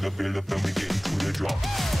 the build up, and we get into the drop.